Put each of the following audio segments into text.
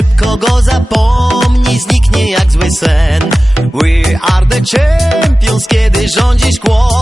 szybko go zapomni, zniknie jak zły sen. We are the champions, kiedy rządzi szkło.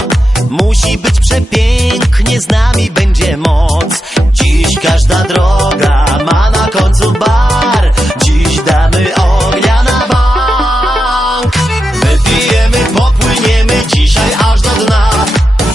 Musi być przepięknie, z nami będzie moc. Dziś każda droga ma na końcu bar. Dziś damy ognia na bank. Wypijemy, popłyniemy dzisiaj aż do dna.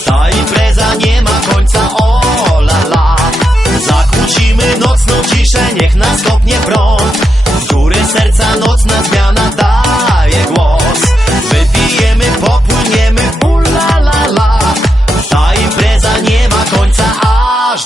Ta impreza nie ma końca, o la la. Zakłócimy nocną ciszę, niech nas kopnie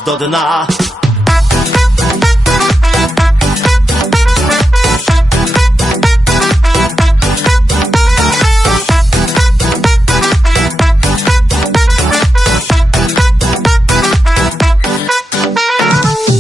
do dna.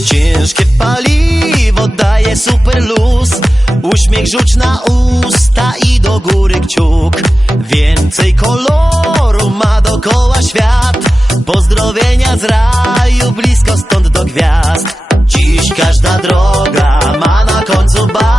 Ciężkie paliwo daje super luz Uśmiech rzuć na usta i do góry kciuk z raju blisko stąd do gwiazd. Dziś każda droga ma na końcu bar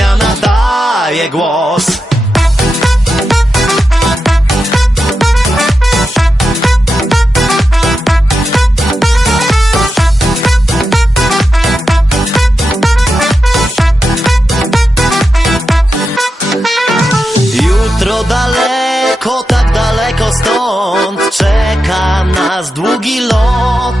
daleko, tak daleko stąd Czeka nas długi lot.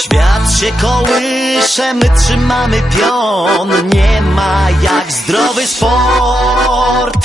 Świat się kołysze, my trzymamy pion Nie ma jak zdrowy sport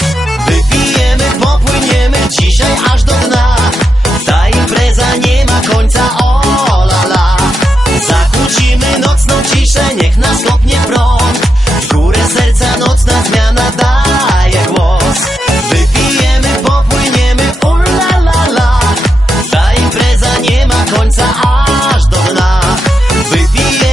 unsere Art.